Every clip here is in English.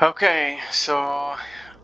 Okay, so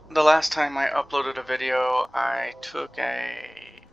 the last time I uploaded a video, I took a...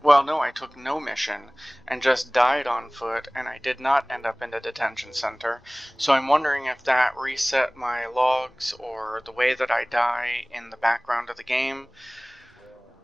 Well, no, I took no mission and just died on foot, and I did not end up in the detention center. So I'm wondering if that reset my logs or the way that I die in the background of the game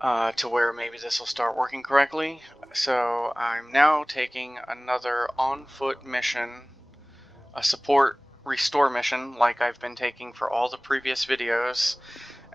uh, to where maybe this will start working correctly. So I'm now taking another on-foot mission, a support restore mission like I've been taking for all the previous videos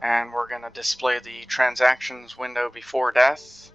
and we're going to display the transactions window before death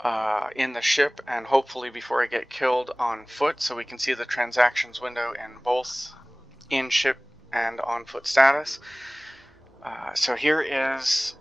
uh, in the ship and hopefully before I get killed on foot so we can see the transactions window in both in ship and on foot status. Uh, so here is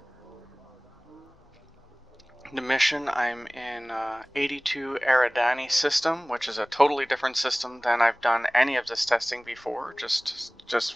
the mission. I'm in uh, 82 Eridani system, which is a totally different system than I've done any of this testing before, just, just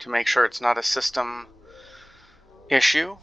to make sure it's not a system issue.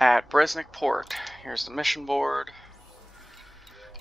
At Bresnik Port, here's the mission board,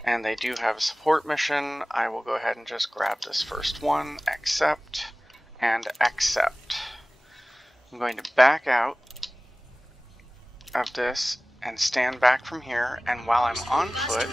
and they do have a support mission. I will go ahead and just grab this first one, accept, and accept. I'm going to back out of this and stand back from here and while I'm on foot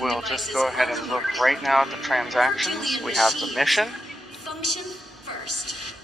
we'll just go ahead and look right now at the transactions. We have the mission. Function first.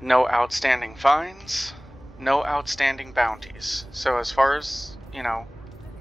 No outstanding fines. No outstanding bounties. So as far as, you know,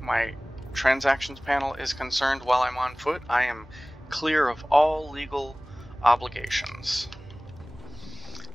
my transactions panel is concerned while I'm on foot, I am clear of all legal obligations.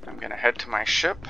I'm going to head to my ship.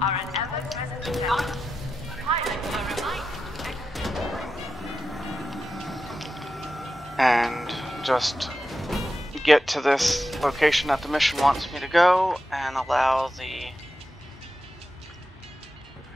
Are an ever-present. Pilots are reminded. And just get to this location that the mission wants me to go and allow the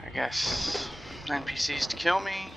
I guess NPCs to kill me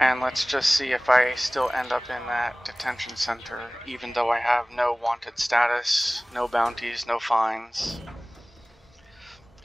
and let's just see if I still end up in that detention center, even though I have no wanted status, no bounties, no fines.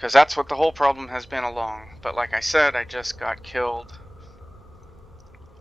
Because that's what the whole problem has been along. But like I said, I just got killed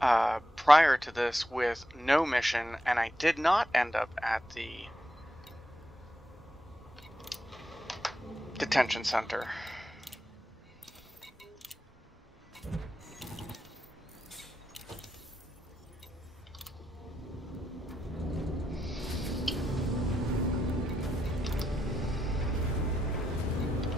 uh, prior to this with no mission, and I did not end up at the detention center.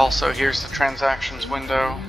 Also, here's the transactions window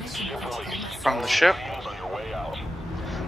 from the ship.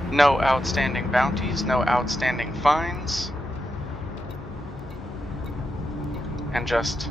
No outstanding bounties, no outstanding fines. And just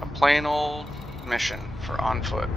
a plain old mission for on foot.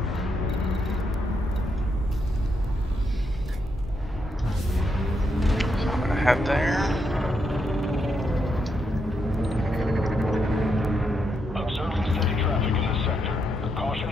So I'm gonna head there. Here,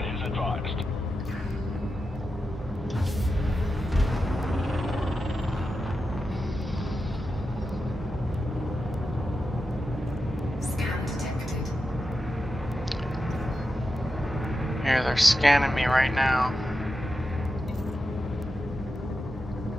they're scanning me right now.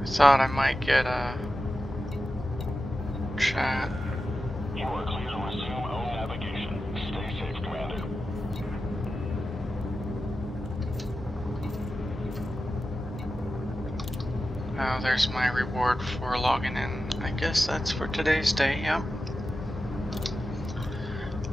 I thought I might get a chat. You are clear Oh, there's my reward for logging in. I guess that's for today's day, yep.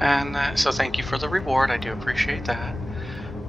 And uh, so thank you for the reward, I do appreciate that.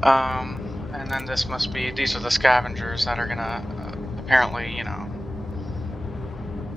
Um, and then this must be, these are the scavengers that are gonna, uh, apparently, you know,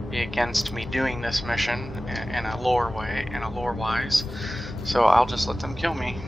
be against me doing this mission in, a lore way, in a lore wise. So I'll just let them kill me.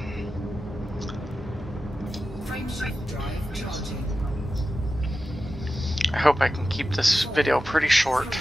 I hope I can keep this video pretty short.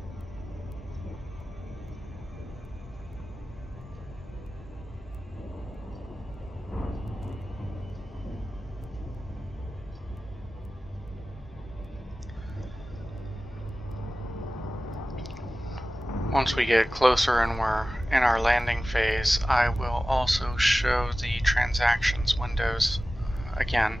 Once we get closer and we're in our landing phase, I will also show the transactions windows uh, again.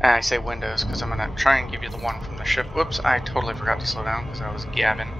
And I say windows because I'm going to try and give you the one from the ship. Whoops, I totally forgot to slow down because I was gabbing.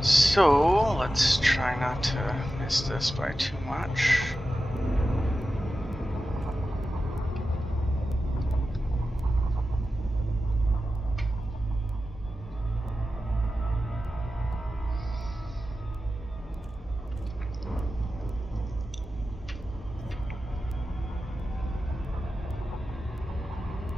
So, let's try not to miss this by too much.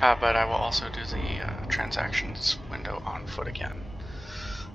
Uh, but I will also do the uh, transactions window on foot again,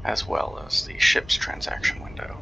as well as the ship's transaction window.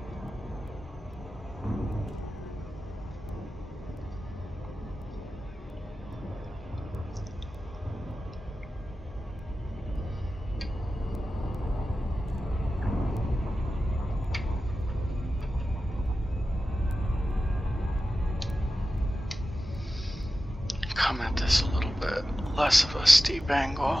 Come at this a little bit less of a steep angle.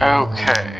Okay.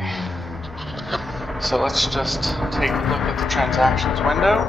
So let's just take a look at the transactions window.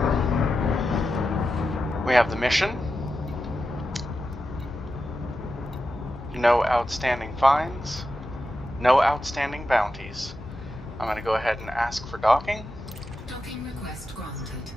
We have the mission. No outstanding fines. No outstanding bounties. I'm going to go ahead and ask for docking. Docking request granted.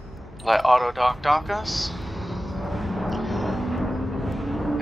Let auto dock dock us.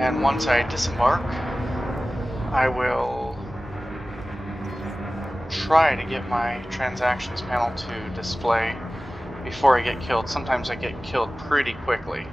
And once I disembark, I will try to get my transactions panel to display before I get killed. Sometimes I get killed pretty quickly.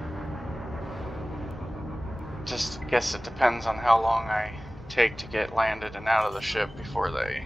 Just guess it depends on how long I take to get landed and out of the ship before they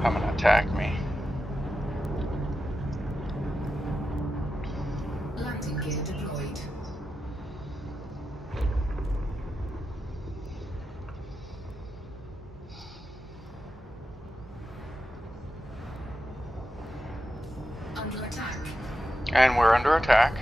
come and attack me. Landing gear deployed. Under attack. And we're under attack.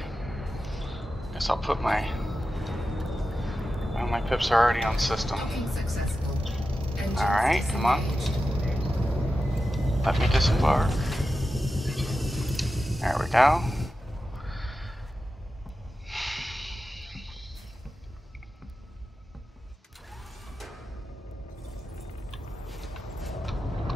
Guess I'll put my... Well, my pips are already on system. Alright, come on. Let me disembark. There we go.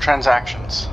Transactions.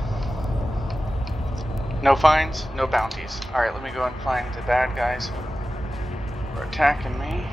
No fines, no bounties. Alright, let me go and find the bad guys who are attacking me.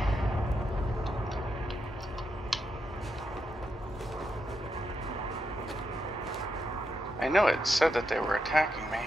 I know it said that they were attacking me.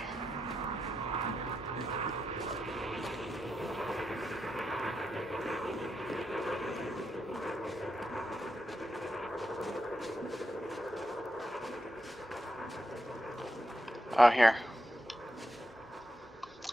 Oh, here.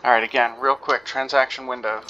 Alright, again, real quick, transaction window.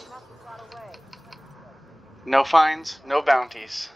No fines, no bounties.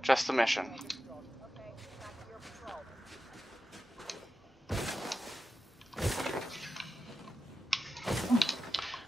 Just the mission.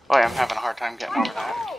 Boy, I'm having a hard time getting over that.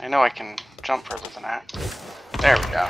I know I can jump further than that. There we go.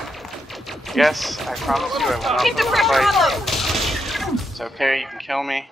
Yes, I promise you I will not Keep the pressure on fight. It's okay, you can kill me.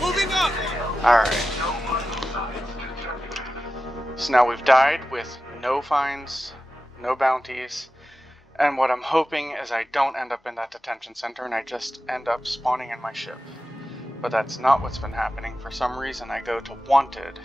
Moving up! Alright. So now we've died with no fines, no bounties, and what I'm hoping is I don't end up in that detention center and I just end up spawning in my ship. But that's not what's been happening. For some reason I go to wanted.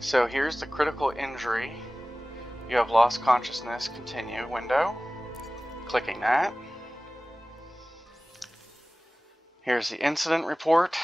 So here's the critical injury. You have lost consciousness, continue window. Clicking that. Here's the incident report.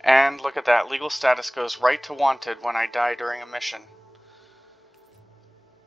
And look at that, legal status goes right to wanted when I die during a mission.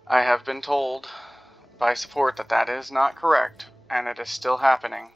I have been told by support that that is not correct, and it is still happening.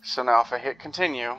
So now if I hit continue,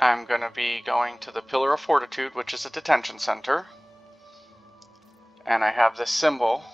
I'm going to be going to the Pillar of Fortitude, which is a detention center. And I have this symbol.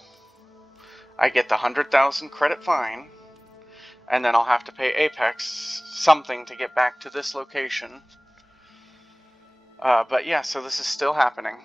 I get the 100,000 credit fine. And then I'll have to pay Apex something to get back to this location. Uh, but yeah, so this is still happening.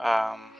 Um,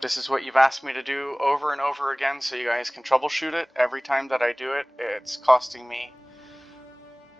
this is what you've asked me to do over and over again so you guys can troubleshoot it. Every time that I do it, it's costing me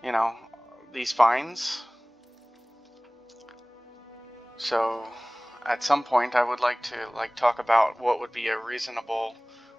you know, these fines. So, at some point, I would like to like talk about what would be a reasonable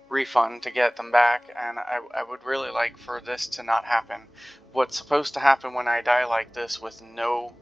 refund to get them back, and I, I would really like for this to not happen. What's supposed to happen when I die like this with no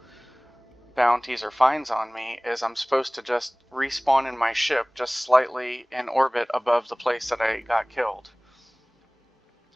bounties or fines on me is I'm supposed to just respawn in my ship just slightly in orbit above the place that I got killed.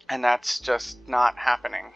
And that's just not happening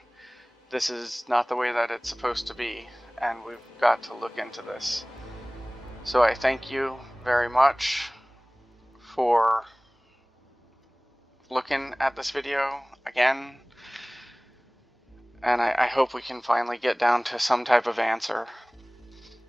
this is not the way that it's supposed to be, and we've got to look into this. So I thank you very much for looking at this video again, and I, I hope we can finally get down to some type of answer.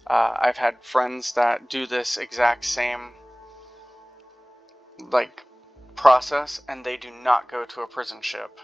Uh, I've had friends that do this exact same like process, and they do not go to a prison ship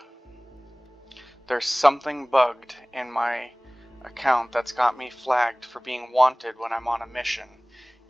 there's something bugged in my account that's got me flagged for being wanted when I'm on a mission,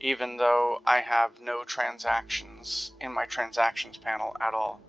even though I have no transactions in my transactions panel at all.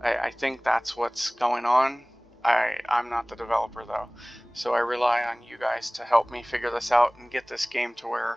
I, I think that's what's going on. I, I'm not the developer though, so I rely on you guys to help me figure this out and get this game to where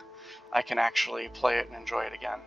I can actually play it and enjoy it again.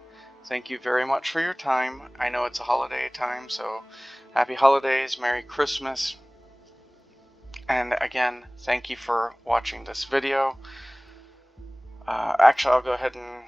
Thank you very much for your time. I know it's a holiday time, so happy holidays, Merry Christmas, and again, thank you for watching this video. Uh, actually, I'll go ahead and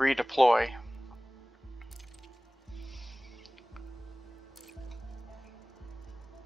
redeploy.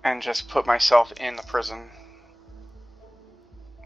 And just put myself in the prison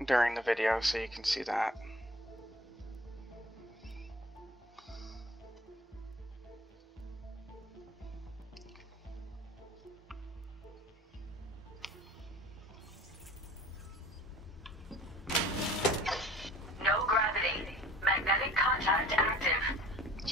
during the video so you can see that.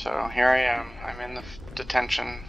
So here I am. I'm in the detention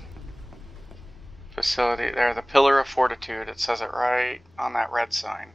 facility. There, the Pillar of Fortitude. It says it right on that red sign.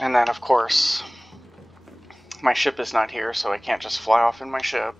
And then, of course, my ship is not here, so I can't just fly off in my ship.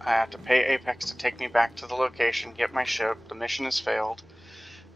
I have to pay Apex to take me back to the location, get my ship. The mission has failed.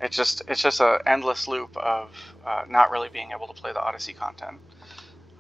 It's just it's just an endless loop of uh, not really being able to play the Odyssey content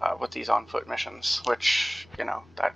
uh, with these on foot missions, which you know that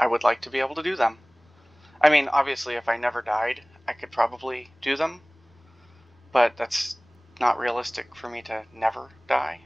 I would like to be able to do them. I mean, obviously, if I never died, I could probably do them, but that's not realistic for me to never die.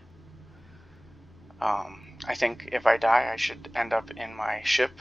Um, I think if I die, I should end up in my ship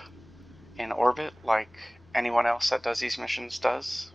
in orbit like anyone else that does these missions does.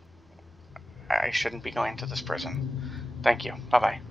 I shouldn't be going to this prison. Thank you. Bye bye.